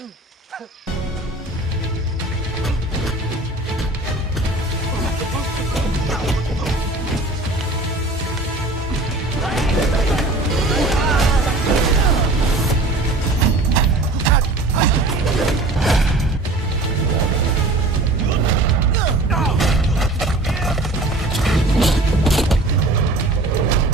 这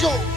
Go.